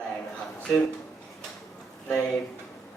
แปลงนะครับ ซึ่งใน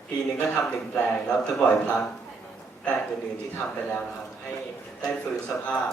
ปีหนึ่งก็ทำหนึ่งแปลง แล้วจะบ่อยพลังแปลงอื่นๆที่ทำไปแล้วนะครับ ให้ได้ฟื้นสภาพ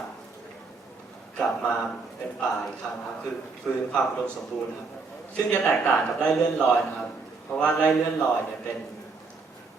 กลับมาเป็นป่าอีกครั้งครับ คือฟื้นความอุดมสมบูรณ์ครับ ซึ่งจะแตกต่างกับไร่เลื่อนลอยนะครับ เพราะว่าไร่เลื่อนลอยเนี่ยเป็น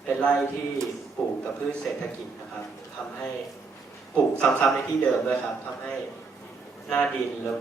เป็นไร่ที่ปลูกกับพืชเศรษฐกิจนะครับทำให้ปลูกซ้ำๆในที่เดิมด้วยครับทำให้หน้าดินแล้ว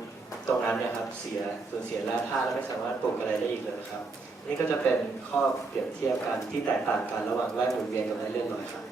ตรงนั้นเนี่ยครับเสียสูญเสียแร่ธาตุและไม่สามารถปลูกอะไรได้อีกเลยครับ นี่ก็จะเป็นข้อเปรียบเทียบกันที่แตกต่างกันระหว่างไร่หมุนเวียนกับไร่เลื่อนลอยครับ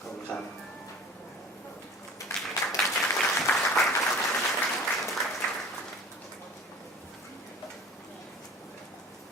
ขอบคุณครับ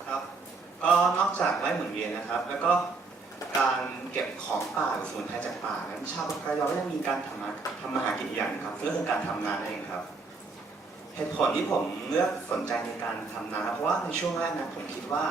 ครับก็นอกจากไร่หมุนเวียนนะครับ แล้วก็การเก็บของป่าหรือสมุนไพรจากป่านั้นชาวปากกายอยังมีการทำมาทำมาหากินอย่างหนึ่งครับก็คือการทำนานั่นเองครับ เหตุผลที่ผมเลือกสนใจในการทำนาเพราะว่าในช่วงแรกนะผมคิดว่า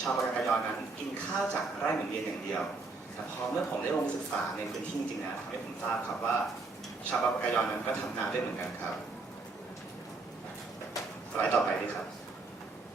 ชาวปากกายอนั้นกินข้าวจากไร่หมุนเวียนอย่างเดียวแต่พอเมื่อผมได้ลงศึกษาในพื้นที่จริงๆนะทำให้ผมทราบครับว่า ชาวปากกายอนั้นก็ทำนาได้เหมือนกันครับสไลด์ต่อไปเลยครับ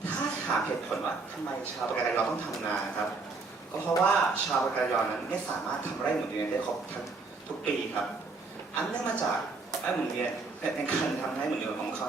ถ้าถามเหตุผลว่าทำไมชาวปากกายอต้องทำนาครับก็เพราะว่าชาวปากกายอนั้นไม่สามารถทำไร่หมุนเวียนได้ครบทุกปีครับ อันเนื่องมาจากไร่หมุนเวียนในการทำไร่หมุนเวียนของเขา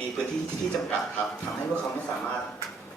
มีพื้นที่ที่จำกัดครับทำให้พวกเขาไม่สามารถ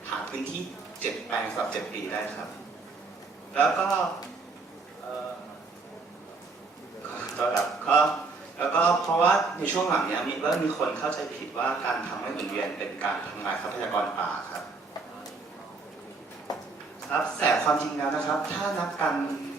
หาพื้นที่เจ็ดแปลงสำหรับเจ็ดปีได้ครับ แล้วก็เอ่อครับก็แล้วก็เพราะว่าในช่วงหลังเนี้ยมีเริ่มมีคนเข้าใจผิดว่าการทำไร่หมุนเวียนเป็นการทำลายทรัพยากรป่าครับครับแต่ความจริงแล้วนะครับ ถ้านับกัน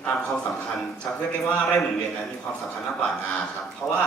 ตามความสำคัญจะเรียกได้ว่าไร่หมุนเวียนนั้นมีความสำคัญมากกว่านาครับ เพราะว่า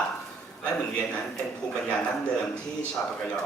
ไร่หมุนเวียนนั้นเป็นภูมิปัญญาดั้งเดิมที่ชาวปากกยอ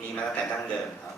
มีมาตั้งแต่ดั้งเดิมครับ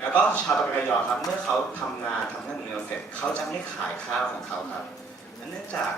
แล้วก็ชาวปากกยอครับ เมื่อเขาทำนาทำไร่หมุนเวียนเสร็จเขาจะไม่ขายข้าวของเขาครับเนื่องจาก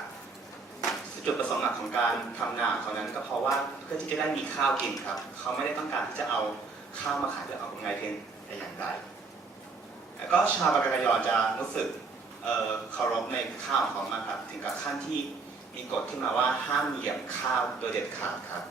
จุดประสงค์หลักของการทำนาของเขานั้น ก็เพราะว่าเพื่อที่จะได้มีข้าวกินครับ เขาไม่ได้ต้องการที่จะเอาข้าวมาขายหรือเอากำไรเพียงแต่อย่างใดแล้วก็ชาวปากกยอจะรู้สึกเคารพในข้าวของเขามาครับถึงกับขั้นที่ มีกฎขึ้นมาว่าห้ามเหยียบข้าวโดยเด็ดขาดครับ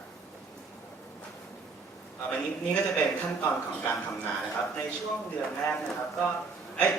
ต่อไปนี้นี่ก็จะเป็นขั้นตอนของการทำนานะครับ ในช่วงเดือนแรกนะครับ ก็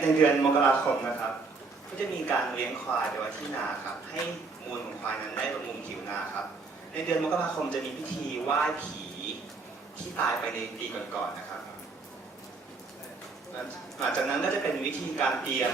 ในเดือนมกราคมนะครับ ก็จะมีการเลี้ยงควายไปไว้ที่นาครับ ให้มูลของควายนั้นได้บำรุงผิวนาครับ ในเดือนมกราคมจะมีพิธีไหว้ผีที่ตายไปในปีก่อนๆนะครับหลังจากนั้นก็จะเป็นวิธีการเตรียม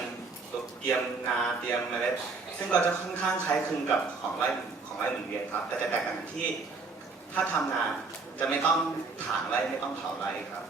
เตรียมนาเตรียมเมล็ด ซึ่งก็จะค่อนข้างคล้ายคลึงกับของไร่ของไร่หมุนเวียนครับ แต่จะแตกต่างกันที่ถ้าทำนาจะไม่ต้องถางไร่ไม่ต้องเผาไร่ครับ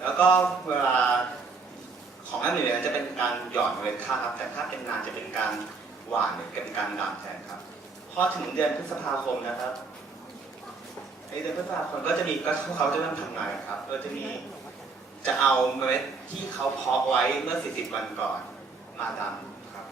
แล้วก็เวลาของไร่หมุนเวียนจะเป็นการหย่อนเมล็ดข้าวครับ แต่ถ้าเป็นนานจะเป็นการหวานหรือเป็นการดำแทนครับพอถึงเดือนพฤษภาคมนะครับในเดือนพฤษภาคมก็จะมีก็เขาจะเริ่มทำงานครับก็จะมีจะเอาเมล็ดที่เขาเพาะไว้เมื่อ 40 วันก่อน มาดำครับ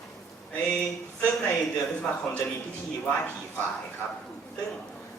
ในซึ่งในเดือนพฤษภาคมจะมีพิธีไหว้ผีฝ่ายครับ ซึ่ง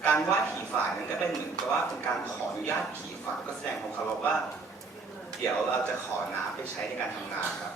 การไหว้ผีฝ่ายนั้นก็เป็นเหมือนกับว่าเป็นการขออนุญาตผีฝ่ายก็แสดงความเคารพว่า เดี๋ยวเราจะขอน้ำไปใช้ในการทำงานครับ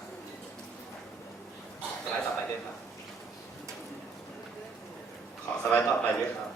สไลด์ต่อไปด้วยครับ ขอสไลด์ต่อไปด้วยครับ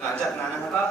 หลังจากนั้นนะครับก็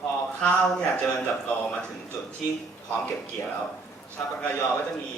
พอข้าวเนี่ยเจริญเติบโตมาถึงจุดที่พร้อมเก็บเกี่ยวแล้ว ชาวปากกยอก็จะมี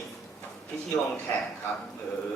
พิธีลงแขกครับ หรือ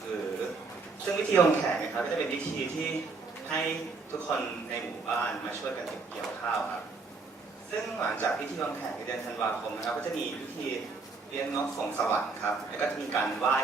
หรือซึ่งพิธีลงแขกเนะครับก็จะเป็นพิธีที่ให้ทุกคนในหมู่บ้านมาช่วยกันเก็บเกี่ยวข้าวครับ ซึ่งหลังจากพิธีลงแขกในเดือนธันวาคมนะครับ ก็จะมีพิธีเลี้ยงนกส่งสวรรค์ครับ แล้วก็จะมีการไหว้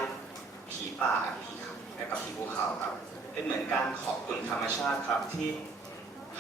ผีป่าผีและกับผีภูเขาครับ เป็นเหมือนการขอบคุณธรรมชาติครับที่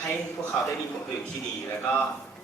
ให้พวกเขาได้มีผลผลิตที่ดี แล้วก็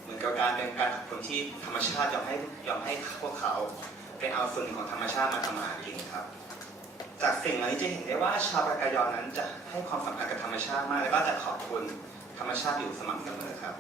เหมือนกับการเป็นการขอบคุณที่ธรรมชาติยอมให้ยอมให้พวกเขาไปเอาส่วนของธรรมชาติมาทำอาหารกินครับ จากสิ่งเหล่านี้จะเห็นได้ว่าชาวปากกายอนั้นจะให้ความสำคัญกับธรรมชาติมากแล้วก็จะขอบคุณธรรมชาติอยู่สม่ำเสมอครับ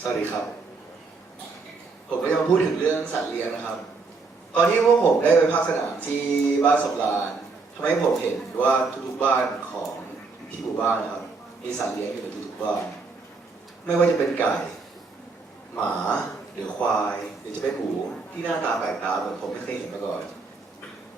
สวัสดีครับ ผมก็จะมาพูดถึงเรื่องสัตว์เลี้ยงนะครับ ตอนที่พวกผมได้ไปภาคสนามที่บ้านสมรานทำให้ผมเห็นว่าทุกๆบ้านของที่หมู่บ้านนะครับมีสัตว์เลี้ยงอยู่ในทุกๆบ้าน ไม่ว่าจะเป็นไก่ หมาหรือควาย หรือจะเป็นหมูที่หน้าตาแปลกตาเหมือนผมไม่เคยเห็นมาก่อน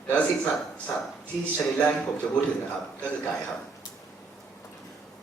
แล้วสิ่งสัตว์สัตว์ที่ชนิดแรกที่ผมจะพูดถึงนะครับ ก็คือไก่ครับ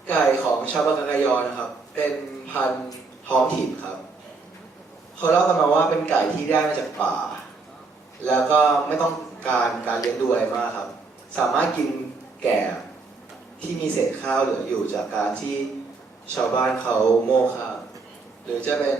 ไก่ของชาวบางกะยอนะครับ เป็นพันธุ์ท้องถิ่นครับ เขาเล่ากันมาว่าเป็นไก่ที่ได้มาจากป่า แล้วก็ไม่ต้องการการเลี้ยงดูอะไรมากครับ สามารถกินแกบที่มีเศษข้าวเหลืออยู่จากการที่ชาวบ้านเขาโม่ข้าวหรือจะเป็น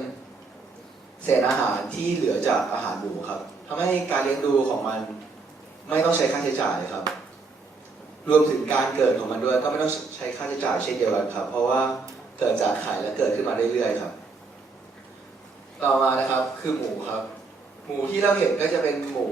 เศษอาหารที่เหลือจากอาหารหมูครับทำให้การเลี้ยงดูของมันไม่ต้องใช้ค่าใช้จ่ายครับ รวมถึงการเกิดของมันด้วยก็ไม่ต้องใช้ค่าใช้จ่ายเช่นเดียวกันครับ เพราะว่าเกิดจากไข่และเกิดขึ้นมาเรื่อยๆครับ ต่อมานะครับคือหมูครับ หมูที่เราเห็นก็จะเป็นหมู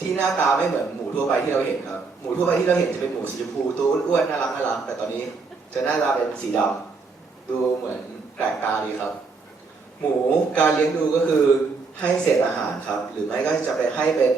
ที่หน้าตาไม่เหมือนหมูทั่วไปที่เราเห็นครับ หมูทั่วไปที่เราเห็นจะเป็นหมูสีชมพูตัวอ้วนน่ารักน่ารักแต่ตอนนี้จะหน้าตาเป็นสีดำดูเหมือนแปลกตาดีครับ หมูการเลี้ยงดูก็คือให้เศษอาหารครับ หรือไม่ก็จะไปให้เป็น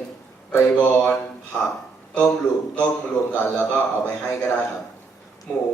ใบบอนผักต้มลูกต้มรวมกัน แล้วก็เอาไปให้ก็ได้ครับ หมู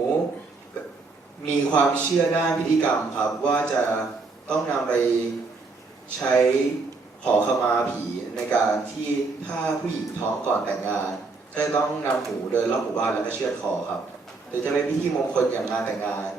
มีความเชื่อด้านพิธีกรรมครับว่าจะ ต้องนำไปใช้ขอขมาผีในการที่ถ้าผู้หญิงท้องก่อนแต่งงาน จะต้องนำหมูเดินรอบหมู่บ้านแล้วก็เชือดคอครับ หรือจะเป็นพิธีมงคลอย่างงานแต่งงาน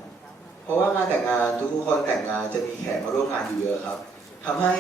เพราะว่างานแต่งงานทุกคนแต่งงานจะมีแขกมาร่วมงานอยู่เยอะครับทำให้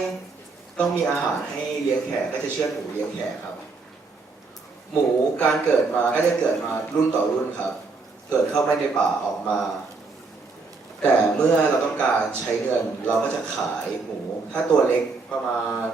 ต้องมีอาหารให้เลี้ยงแขกก็จะเชือดหมูเลี้ยงแขกครับ หมูการเกิดมาก็จะเกิดมารุ่นต่อรุ่นครับ เกิดเข้ามาในป่าออกมา แต่เมื่อเราต้องการใช้เงินเราก็จะขายหมู ถ้าตัวเล็กประมาณ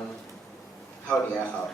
เท่านี้ครับ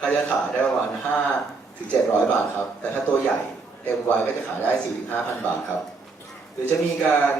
ก็จะขายได้ประมาณ5ถึง700 บาทครับ แต่ถ้าตัวใหญ่เต็มวัยก็จะขายได้4ถึง5,000 บาทครับ หรือจะมีการ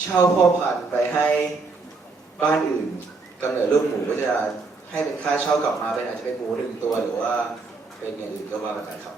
เช่าพ่อพันธุ์ไปให้บ้านอื่นกำเนิดลูกหมูก็จะให้เป็นค่าเช่ากลับมาเป็นอาจจะเป็นหมูหนึ่งตัวหรือว่าเป็นอย่างอื่นก็ว่ากันไปครับ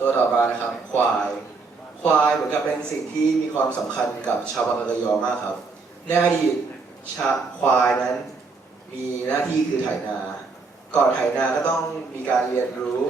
ตัวต่อมานะครับควาย ควายเหมือนกับเป็นสิ่งที่มีความสำคัญกับชาวบางกะยอมากครับในอดีตชาควายนั้น มีหน้าที่คือไถนา ก่อนไถนาก็ต้องมีการเรียนรู้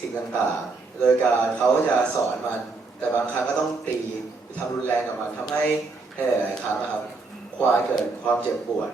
สิ่งต่างๆ โดยการเขาก็จะสอนมัน แต่บางครั้งก็ต้องตีทำรุนแรงกับมันทำให้หลายๆครั้งนะครับ ควายเกิดความเจ็บปวด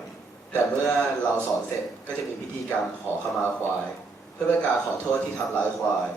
แต่เมื่อเราสอนเสร็จก็จะมีพิธีกรรมขอขมาควาย เพื่อเป็นการขอโทษที่ทำร้ายควาย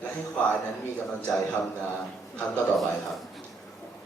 และให้ควายนั้นมีกำลังใจทำนาครั้งต่อไปครับ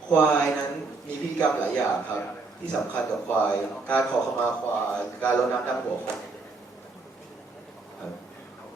ควายนั้นมีพิธีกรรมหลายอย่างครับ ที่สำคัญกับควาย การขอขมาควาย การรดน้ำดำหัวควาย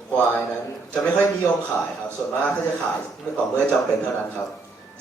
ควายนั้นจะไม่ค่อยนิยมขายครับ ส่วนมากถ้าจะขายเมื่อต่อเมื่อจำเป็นเท่านั้นครับ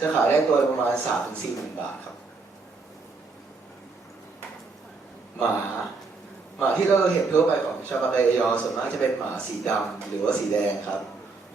จะขายได้ตัวประมาณ3ามถึงสี่หมื่นบาทครับ หมาหมาที่เราเห็นทั่วไปของชาวบางกะยอส่วนมากจะเป็นหมาสีดำหรือว่าสีแดงครับ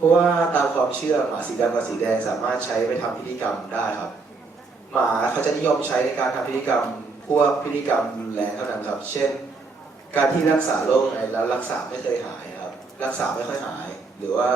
เพราะว่าตามความเชื่อหมาสีดำกับสีแดงสามารถใช้ไปทำพิธีกรรมได้ครับ หมาเขาจะนิยมใช้ในการทำพิธีกรรมพวกพิธีกรรมรุนแรงเท่านั้นครับ เช่น การที่รักษาโรคไงแล้วรักษาไม่เคยหายครับรักษาไม่ค่อยหาย หรือว่า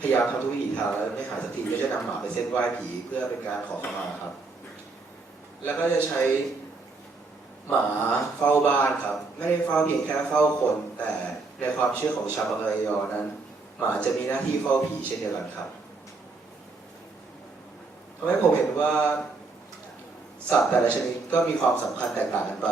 พยายามทำทุกวิถีทางแล้วไม่หายสักทีก็จะนำหมาไปเส้นไหว้ผีเพื่อเป็นการขอขมาครับ แล้วก็จะใช้หมาเฝ้าบ้านครับ ไม่ได้เฝ้าเพียงแค่เฝ้าคน แต่ในความเชื่อของชาวบางกะยอนั้น หมาจะมีหน้าที่เฝ้าผีเช่นเดียวกันครับทำให้ผมเห็นว่าสัตว์แต่ละชนิดก็มีความสำคัญแตกต่างกันไป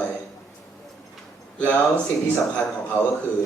แล้วสิ่งที่สำคัญของเขาก็คือ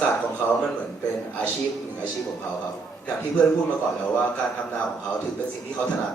สัตว์ของเขามันเหมือนเป็นอาชีพหนึ่งอาชีพของเขาครับอย่างที่เพื่อนพูดมาก่อนแล้วว่าการทำนาของเขาถือเป็นสิ่งที่เขาถนัด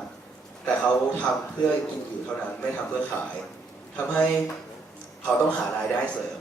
แต่เขาทำเพื่อกินอยู่เท่านั้นไม่ทำเพื่อขายทำให้เขาต้องหารายได้เสริม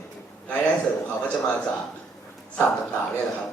รายได้เสริมของเขาก็จะมาจากสัตว์ต่างๆเนี่ยแหละครับ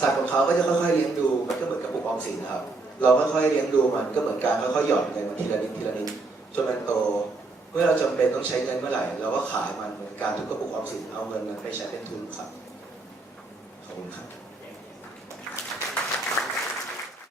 สัตว์ของเขาก็จะค่อยๆเลี้ยงดูมันก็เหมือนกระปุกออมสินนะครับ เราค่อยๆเลี้ยงดูมันก็เหมือนการค่อยๆหย่อนเงินวันทีละนิดทีละนิดจนมันโต เมื่อเราจำเป็นต้องใช้เงินเมื่อไหร่เราก็ขายมันเหมือนการทุกกระปุกออมสินเอาเงินนั้นไปใช้เป็นทุนครับขอบคุณครับ